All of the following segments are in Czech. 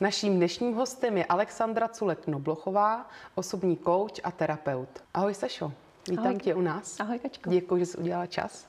Naším dnešním hostem je Alexandra Culek-Noblochová, osobní kouč a terapeut. Ahoj Sašo, vítám Ahoj. tě u nás. Ahoj Kačko. Děkuji, že jsi udělala čas.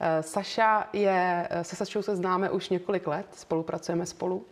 Eh, Saša je, se Sašou se známe už několik let, spolupracujeme spolu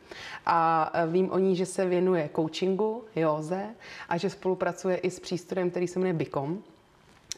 a eh, vím o ní, že se věnuje coachingu, józe a že spolupracuje i s přístrojem, který se jmenuje Bicom.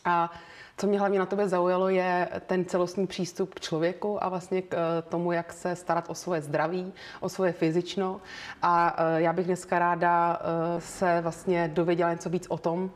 A co mě hlavně na tebe zaujalo, je ten celostní přístup k člověku a vlastně k eh, tomu, jak se starat o svoje zdraví, o svoje fyzično. A eh, já bych dneska ráda eh, se vlastně dověděla něco víc o tom,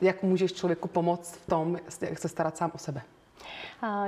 jak můžeš člověku pomoct v tom, jak se starat sám o sebe.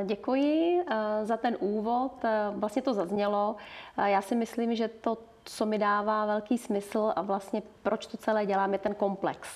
Děkuji za ten úvod. Vlastně to zaznělo. Já si myslím, že to, co mi dává velký smysl a vlastně proč to celé dělám, je ten komplex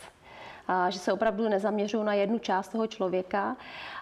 že se opravdu nezaměřují na jednu část toho člověka,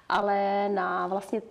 ale na vlastně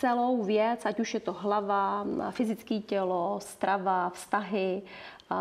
celou věc, ať už je to hlava, fyzické tělo, strava, vztahy,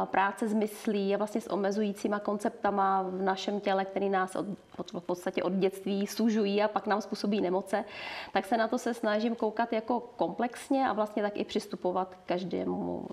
práce s myslí a vlastně s omezujícíma konceptama v našem těle, který nás od, v podstatě od dětství sužují a pak nám způsobí nemoce, tak se na to se snažím koukat jako komplexně a vlastně tak i přistupovat k každému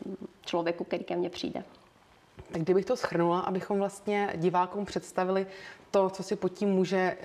člověku, který ke mně přijde. Kdybych to schrnula, abychom vlastně divákům představili to, co si pod tím může eh,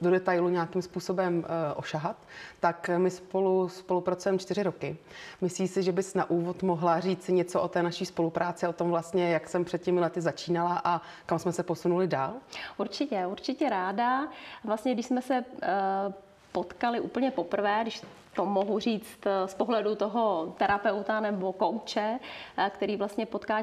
do detailu nějakým způsobem eh, ošahat, tak my spolu spolupracujeme čtyři roky. Myslíš si, že bys na úvod mohla říct něco o té naší spolupráci, o tom vlastně, jak jsem před těmi lety začínala a kam jsme se posunuli dál? Určitě, určitě ráda. Vlastně, když jsme se eh, potkali úplně poprvé, když to mohu říct eh, z pohledu toho terapeuta nebo kouče, eh, který vlastně potká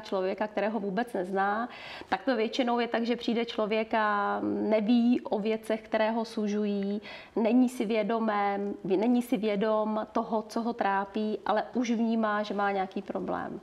člověka, kterého vůbec nezná, tak to většinou je tak, že přijde člověk a neví o věcech, které ho sužují, není si vědomém, není si vědom toho, co ho trápí, ale už vnímá, že má nějaký problém.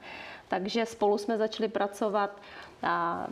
Takže spolu jsme začali pracovat na,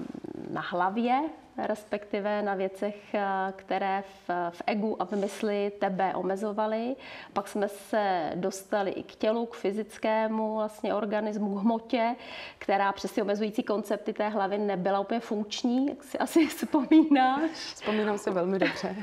na hlavě, respektive na věcech, eh, které v, v egu a v mysli tebe omezovaly. Pak jsme se dostali i k tělu, k fyzickému vlastně organismu, k hmotě, která přes ty omezující koncepty té hlavy nebyla úplně funkční, jak si asi vzpomínáš. Vzpomínám se velmi dobře.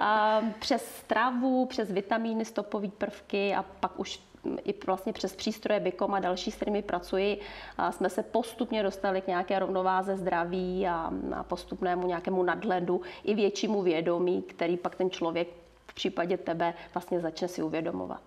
a přes stravu, přes vitamíny, stopové prvky a pak už i vlastně přes přístroje Bikom a další, s kterými pracuji, jsme se postupně dostali k nějaké rovnováze zdraví a, postupnému nějakému nadhledu i většímu vědomí, který pak ten člověk v případě tebe vlastně začne si uvědomovat.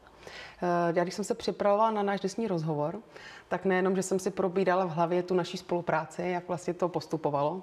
Eh, já když jsem se připravovala na náš dnesní rozhovor, tak nejenom, že jsem si probídala v hlavě tu naší spolupráci, jak vlastně to postupovalo,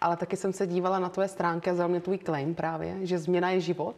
ale taky jsem se dívala na tvoje stránky a za mě tvůj claim právě, že změna je život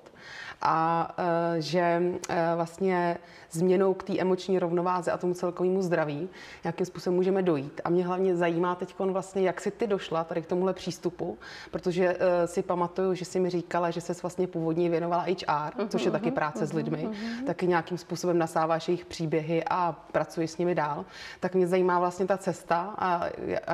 a uh, že uh, vlastně změnou k té emoční rovnováze a tomu celkovému zdraví, jakým způsobem můžeme dojít. A mě hlavně zajímá teď vlastně, jak si ty došla tady k tomuhle přístupu, protože si pamatuju, že jsi mi říkala, že se vlastně původně věnovala HR, což je taky mhm, práce s lidmi, uh-huh. taky nějakým způsobem nasáváš jejich příběhy a pracuješ s nimi dál. Tak mě zajímá vlastně ta cesta a,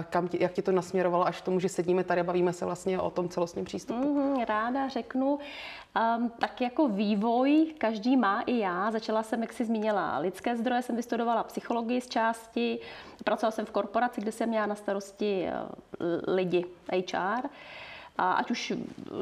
kam, jak ti to nasměrovalo až k tomu, že sedíme tady a bavíme se vlastně o tom celostním přístupu. Uh-huh, ráda řeknu. Um, tak jako vývoj každý má i já. Začala jsem, jak jsi zmínila, lidské zdroje, jsem vystudovala psychologii z části, pracovala jsem v korporaci, kde jsem měla na starosti eh, lidi, HR. A ať už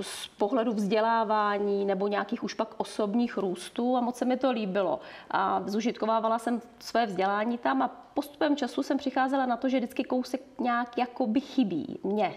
z pohledu vzdělávání nebo nějakých už pak osobních růstů a moc se mi to líbilo. A zužitkovávala jsem své vzdělání tam a postupem času jsem přicházela na to, že vždycky kousek nějak jakoby chybí mně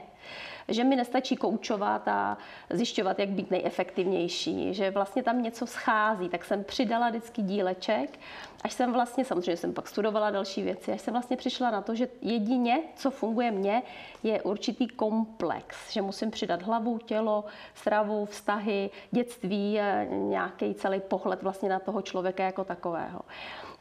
že mi nestačí koučovat a zjišťovat, jak být nejefektivnější, že vlastně tam něco schází, tak jsem přidala vždycky díleček, až jsem vlastně, samozřejmě jsem pak studovala další věci, až jsem vlastně přišla na to, že jedině, co funguje mně, je určitý komplex, že musím přidat hlavu, tělo, stravu, vztahy, dětství, nějaký celý pohled vlastně na toho člověka jako takového.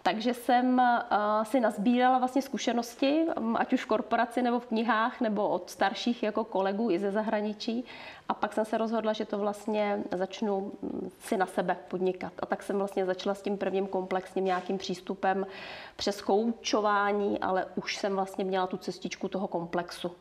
Takže jsem eh, si nazbírala vlastně zkušenosti, mm, ať už v korporaci nebo v knihách, nebo od starších jako kolegů i ze zahraničí. A pak jsem se rozhodla, že to vlastně začnu mm, si na sebe podnikat. A tak jsem vlastně začala s tím prvním komplexním nějakým přístupem přes koučování, ale už jsem vlastně měla tu cestičku toho komplexu.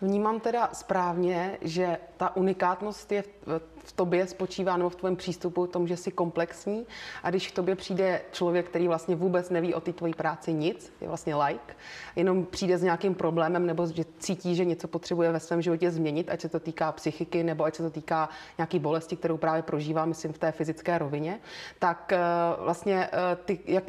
Vnímám teda správně, že ta unikátnost je v v tobě spočívá nebo v tvém přístupu, v tom, že jsi komplexní a když k tobě přijde člověk, který vlastně vůbec neví o té tvojí práci nic, je vlastně like, jenom přijde s nějakým problémem nebo že cítí, že něco potřebuje ve svém životě změnit, ať se to týká psychiky nebo ať se to týká nějaký bolesti, kterou právě prožívá, myslím, v té fyzické rovině, tak eh, vlastně eh, ty, jak,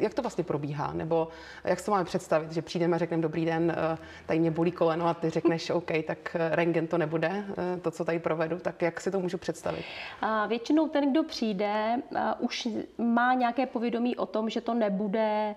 jak to vlastně probíhá? Nebo jak se máme představit, že přijdeme a řekneme dobrý den, eh, tady mě bolí koleno a ty řekneš OK, tak rengen to nebude, to, co tady provedu, tak jak si to můžu představit? A většinou ten, kdo přijde, už má nějaké povědomí o tom, že to nebude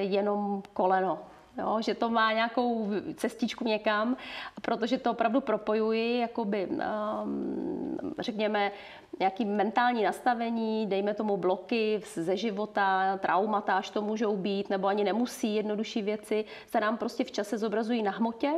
jenom koleno, jo, že to má nějakou cestičku někam, protože to opravdu propojuji, jakoby, um, řekněme, nějaký mentální nastavení, dejme tomu bloky ze života, traumata, až to můžou být, nebo ani nemusí, jednodušší věci, se nám prostě v čase zobrazují na hmotě.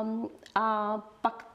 Um, a pak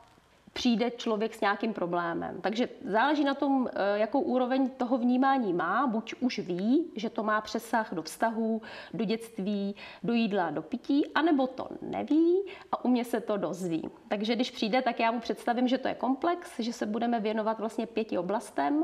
přijde člověk s nějakým problémem. Takže záleží na tom, eh, jakou úroveň toho vnímání má. Buď už ví, že to má přesah do vztahů, do dětství, do jídla, do pití, anebo to neví a u mě se to dozví. Takže když přijde, tak já mu představím, že to je komplex, že se budeme věnovat vlastně pěti oblastem.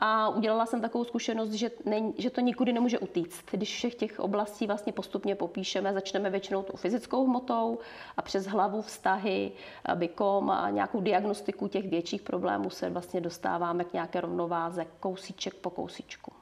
A udělala jsem takovou zkušenost, že, ne, že to nikudy nemůže utíct. Když všech těch oblastí vlastně postupně popíšeme, začneme většinou tou fyzickou hmotou a přes hlavu vztahy, bykom a nějakou diagnostiku těch větších problémů se vlastně dostáváme k nějaké rovnováze kousíček po kousíčku.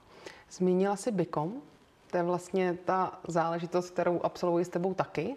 Zmínila si bykom, to je vlastně ta záležitost, kterou absolvuji s tebou taky.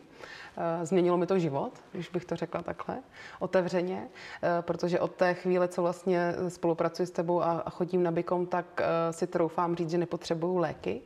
Eh, změnilo mi to život, když bych to řekla takhle, otevřeně, eh, protože od té chvíle, co vlastně spolupracuji s tebou a chodím na Bikom, tak eh, si troufám říct, že nepotřebuju léky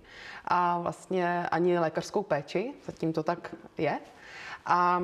a vlastně ani lékařskou péči, zatím to tak je. A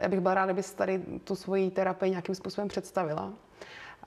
já bych byla ráda, kdybys tady tu svoji terapii nějakým způsobem představila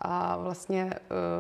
a vlastně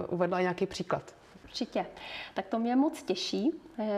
uvedla nějaký příklad. Určitě. Tak to mě moc těší,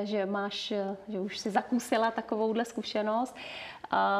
že máš, že už si zakusila takovouhle zkušenost.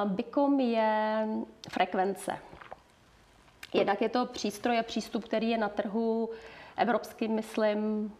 BICOM je frekvence. Jednak je to přístroj a přístup, který je na trhu evropský, myslím,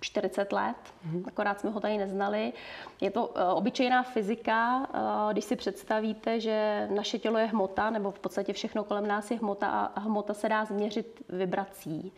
40 let, mm-hmm. akorát jsme ho tady neznali. Je to uh, obyčejná fyzika, když si představíte, že naše tělo je hmota, nebo v podstatě všechno kolem nás je hmota a hmota se dá změřit vibrací.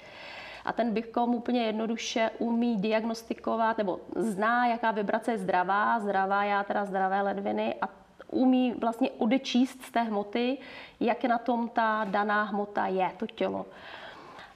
A ten bychom úplně jednoduše umí diagnostikovat, nebo zná, jaká vibrace je zdravá, zdravá já teda zdravé ledviny a umí vlastně odečíst z té hmoty, jak na tom ta daná hmota je, to tělo.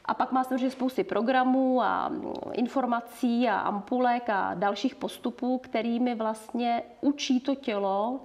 A pak má samozřejmě spousty programů a informací a ampulek a dalších postupů, kterými vlastně učí to tělo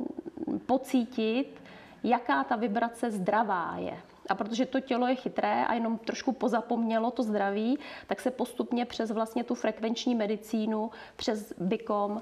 pocítit, jaká ta vibrace zdravá je. A protože to tělo je chytré a jenom trošku pozapomnělo to zdraví, tak se postupně přes vlastně tu frekvenční medicínu, přes BICOM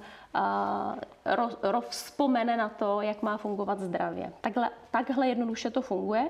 rozpomene na to, jak má fungovat zdravě. Takhle, takhle jednoduše to funguje,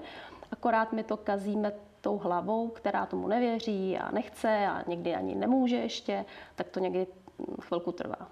akorát my to kazíme tou hlavou, která tomu nevěří a nechce a někdy ani nemůže ještě, tak to někdy chvilku trvá.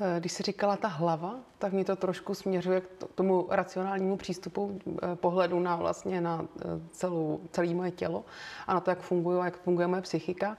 Eh, když se říkala ta hlava, tak mě to trošku směřuje k tomu racionálnímu přístupu, eh, pohledu na vlastně na eh, celou, celé moje tělo a na to, jak funguje, jak funguje moje psychika.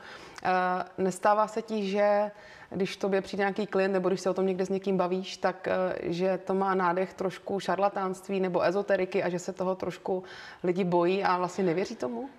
Nestává se ti, že když tobě přijde nějaký klient nebo když se o tom někde s někým bavíš, tak že to má nádech trošku šarlatánství nebo ezoteriky a že se toho trošku lidi bojí a vlastně nevěří tomu?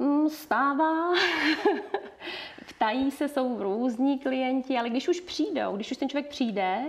Mm, stává. Ptají se, jsou různí klienti, ale když už přijdou, když už ten člověk přijde,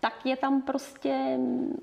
tak je tam prostě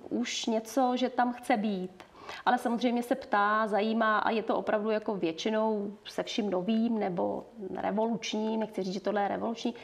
už něco, že tam chce být. Ale samozřejmě se ptá, zajímá a je to opravdu jako většinou se vším novým nebo revolučním, nechci říct, že tohle je revoluční,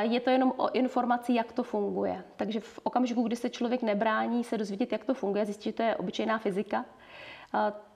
je to jenom o informaci, jak to funguje. Takže v okamžiku, kdy se člověk nebrání se dozvědět, jak to funguje, zjistí, že to je obyčejná fyzika,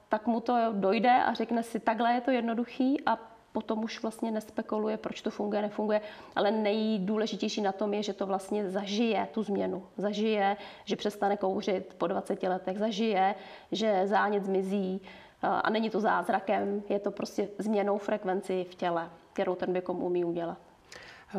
tak mu to dojde a řekne si, takhle je to jednoduchý a potom už vlastně nespekuluje, proč to funguje, nefunguje, ale nejdůležitější na tom je, že to vlastně zažije tu změnu. Zažije, že přestane kouřit po 20 letech, zažije, že zánět zmizí a není to zázrakem, je to prostě změnou frekvenci v těle, kterou ten bykom umí udělat.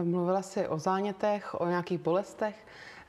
Mluvila jsi o zánětech, o nějakých bolestech.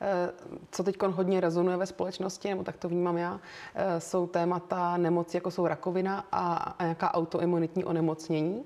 Eh, co teď hodně rezonuje ve společnosti, nebo tak to vnímám já, eh, jsou témata nemoci, jako jsou rakovina a, nějaká autoimunitní onemocnění.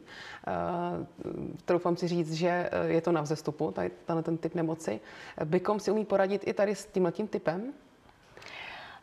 Eh, troufám si říct, že je to na vzestupu, tady, ten typ nemoci. Bykom si umí poradit i tady s tímhle tím typem?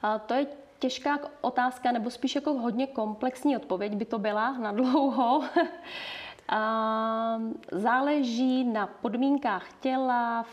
A to je těžká otázka, nebo spíš jako hodně komplexní odpověď by to byla na dlouho. A záleží na podmínkách těla,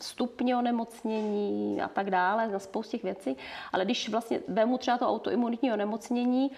stupně onemocnění a tak dále, na spoustě věcí. Ale když vlastně vemu třeba to autoimunitní onemocnění,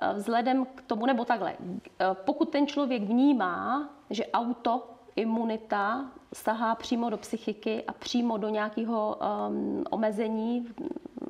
eh, vzhledem k tomu, nebo takhle, eh, pokud ten člověk vnímá, že autoimunita sahá přímo do psychiky a přímo do nějakého um, omezení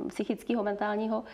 psychického, mentálního,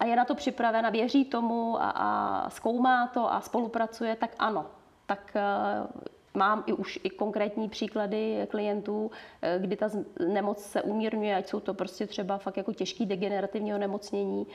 a je na to připravena, věří tomu a, a zkoumá to a spolupracuje, tak ano, tak uh, mám i už i konkrétní příklady klientů, uh, kdy ta nemoc se umírňuje, ať jsou to prostě třeba fakt jako těžký degenerativní onemocnění,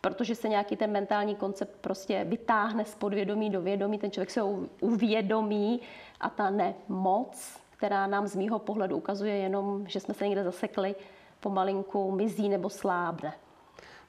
protože se nějaký ten mentální koncept prostě vytáhne z podvědomí do vědomí, ten člověk se uvědomí a ta nemoc, která nám z mýho pohledu ukazuje jenom, že jsme se někde zasekli, pomalinku mizí nebo slábne.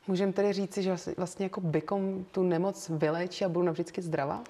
Můžeme tedy říci, že vlastně jako bykom tu nemoc vylečí a budu navždycky zdravá?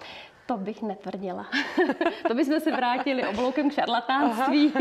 To bych netvrdila. to bychom se vrátili obloukem k šarlatánství.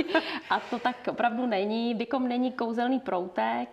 A to tak opravdu není. Bykom není kouzelný proutek.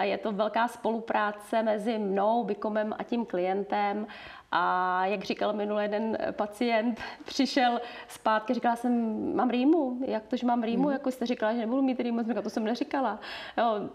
Je to velká spolupráce mezi mnou, bykomem a tím klientem. A jak říkal minulý jeden pacient, přišel zpátky, říkala jsem, mám rýmu, jak to, že mám rýmu, mm. jako jste říkala, že nebudu mít rýmu, říkala, to jsem neříkala. Jo,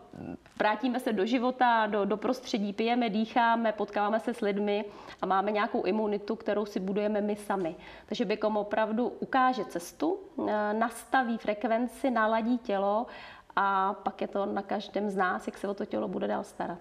vrátíme se do života, do, do prostředí, pijeme, dýcháme, potkáváme se s lidmi a máme nějakou imunitu, kterou si budujeme my sami. Takže bychom opravdu ukáže cestu, eh, nastaví frekvenci, naladí tělo a pak je to na každém z nás, jak se o to tělo bude dál starat.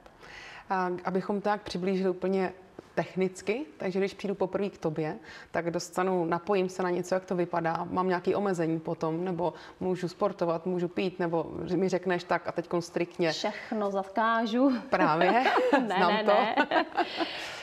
A abychom tak přiblížili úplně technicky, takže když přijdu poprvé k tobě, tak dostanu, napojím se na něco, jak to vypadá, mám nějaké omezení potom, nebo můžu sportovat, můžu pít, nebo mi řekneš tak a teď striktně. Všechno zakážu. Právě, ne, znám ne, to. Ne.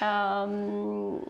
um,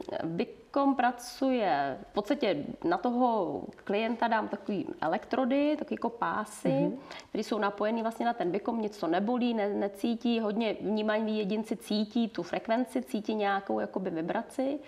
Pracuje, v podstatě na toho klienta dám takový elektrody, takový jako pásy, mm-hmm. které jsou napojené vlastně na ten Bitkom, nic to nebolí, ne, necítí, hodně vnímaví jedinci cítí tu frekvenci, cítí nějakou jakoby vibraci.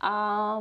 A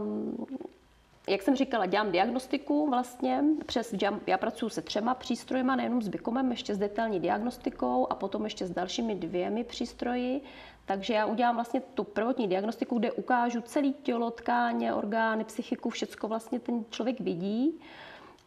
jak jsem říkala, dělám diagnostiku vlastně. Přes, já pracuji se třema přístrojema, nejenom s Bikomem, ještě s detailní diagnostikou a potom ještě s dalšími dvěmi přístroji. Takže já udělám vlastně tu prvotní diagnostiku, kde ukážu celé tělo, tkáně, orgány, psychiku, všecko vlastně ten člověk vidí.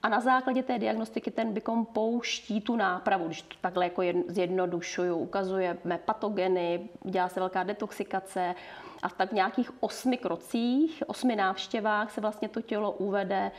A na základě té diagnostiky ten bykom pouští tu nápravu, když to takhle jako zjednodušuju, ukazujeme patogeny, dělá se velká detoxikace a v tak nějakých osmi krocích, osmi návštěvách se vlastně to tělo uvede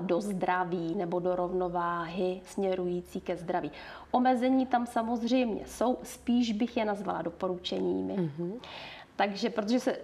do zdraví nebo do rovnováhy směrující ke zdraví. Omezení tam samozřejmě jsou, spíš bych je nazvala doporučeními. Mm-hmm. Takže protože se e,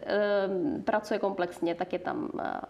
pracuje komplexně, tak je tam e,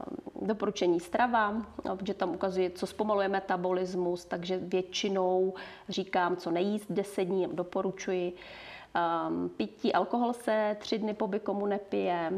doporučení strava, protože tam ukazuje, co zpomaluje metabolismus, takže většinou říkám, co nejíst 10 dní, doporučuji. Um, pití alkohol se tři dny po bykomu nepije,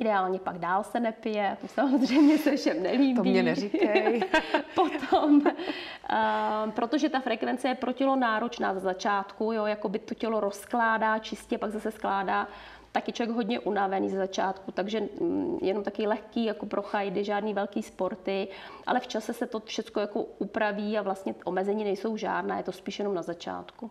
Ideálně pak dál se nepije, samozřejmě se všem nelíbí. To mě neříkej. Potom, uh, protože ta frekvence je pro tělo náročná za začátku, jo, jako by to tělo rozkládá čistě, pak zase skládá, tak je člověk hodně unavený ze začátku, takže mm, jenom taky lehký jako prochajdy, žádný velký sporty, ale v čase se to všechno jako upraví a vlastně omezení nejsou žádná, je to spíš jenom na začátku.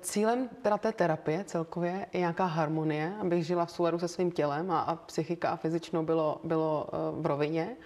Cílem teda té terapie celkově je nějaká harmonie, abych žila v souladu se svým tělem a, a psychika a fyzično bylo, bylo uh, v rovině.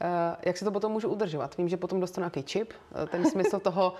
Uh, jak si to potom můžu udržovat? Vím, že potom dostanu nějaký čip. Ten smysl toho,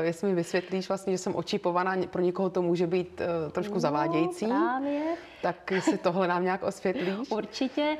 jestli mi vysvětlíš vlastně, že jsem očipovaná, pro někoho to může být trošku no, zavádějící. Právě. Tak si tohle nám nějak osvětlíš? Určitě.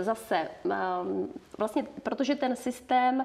Zase, um, vlastně, protože ten systém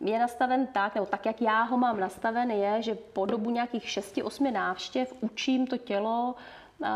je nastaven tak, nebo tak, jak já ho mám nastaven, je, že po dobu nějakých 6-8 návštěv učím to tělo uh,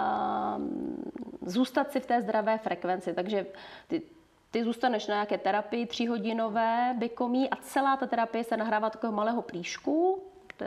zůstat si v té zdravé frekvenci. Takže ty, ty zůstaneš na nějaké terapii tříhodinové, bykomí a celá ta terapie se nahrává takového malého plíšku,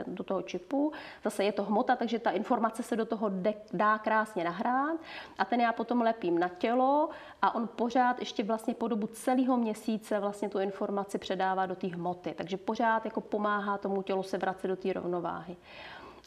do toho čipu. Zase je to hmota, takže ta informace se do toho dá krásně nahrát a ten já potom lepím na tělo a on pořád ještě vlastně po dobu celého měsíce vlastně tu informaci předává do té hmoty. Takže pořád jako pomáhá tomu tělu se vracet do té rovnováhy.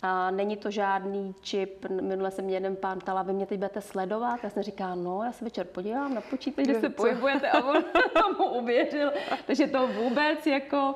A není to žádný čip. Minule se mě jeden pán ptala, vy mě teď budete sledovat. Já jsem říká, no, já se večer podívám na počítač, kde se pohybujete a on mu uvěřil. Takže to vůbec jako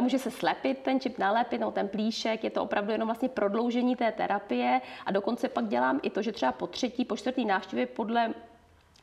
Může se slepit ten čip, nalepit, no ten plíšek, je to opravdu jenom vlastně prodloužení té terapie a dokonce pak dělám i to, že třeba po třetí, po čtvrtý návštěvě podle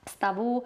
stavu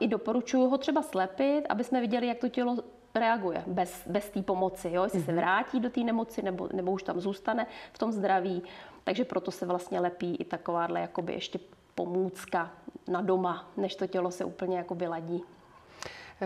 i doporučuji ho třeba slepit, aby jsme viděli, jak to tělo reaguje bez, bez té pomoci, jo? jestli mm-hmm. se mhm. vrátí do té nemoci nebo, nebo už tam zůstane v tom zdraví. Takže proto se vlastně lepí i takováhle jakoby ještě pomůcka na doma, než to tělo se úplně jakoby ladí.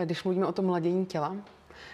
Když mluvíme o tom ladění těla,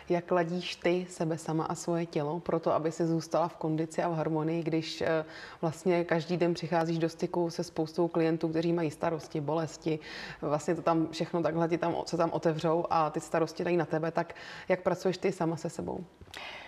jak ladíš ty sebe sama a svoje tělo pro to, aby si zůstala v kondici a v harmonii, když eh, vlastně každý den přicházíš do styku se spoustou klientů, kteří mají starosti, bolesti, vlastně to tam všechno takhle ti tam, se tam otevřou a ty starosti dají na tebe, tak jak pracuješ ty sama se sebou?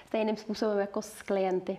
Stejným způsobem jako s klienty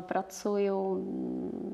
pracuju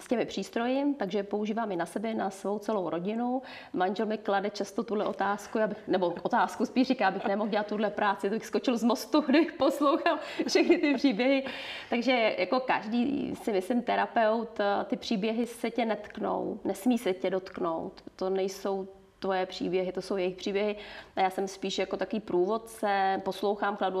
s těmi přístroji, takže používám i na sebe, na svou celou rodinu. Manžel mi klade často tuhle otázku, abych, nebo otázku spíš říká, abych nemohl dělat tuhle práci, to bych skočil z mostu, kdybych poslouchal všechny ty příběhy. Takže jako každý si myslím terapeut, ty příběhy se tě netknou, nesmí se tě dotknout. To nejsou tvoje příběhy, to jsou jejich příběhy. A já jsem spíš jako takový průvodce, poslouchám, kladu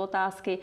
otázky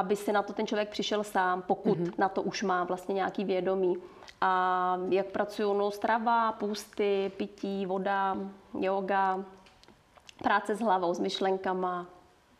aby si na to ten člověk přišel sám, pokud mm-hmm. na to už má vlastně nějaký vědomí. A jak pracuju, no strava, půsty, pití, voda, yoga, práce s hlavou, s myšlenkama,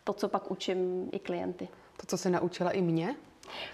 to, co pak učím i klienty. To, co se naučila i mě?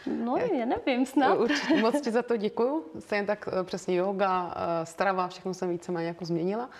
No, já nevím, snad. Určitě moc ti za to děkuju. Stejně tak eh, přesně yoga, eh, strava, všechno jsem víceméně jako změnila.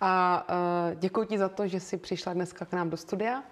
A eh, děkuji ti za to, že jsi přišla dneska k nám do studia,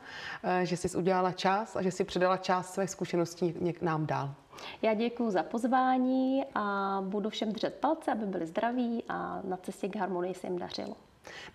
že jsi udělala čas a že jsi předala část svých zkušeností k nám dál. Já děkuji za pozvání a budu všem držet palce, aby byli zdraví a na cestě k harmonii se jim dařilo.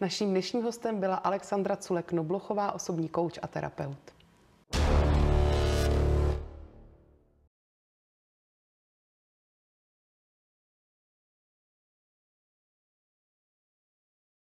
Naším dnešním hostem byla Alexandra Culek-Noblochová, osobní kouč a terapeut.